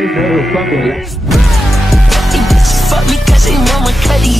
Fuck me cause they want my cutty.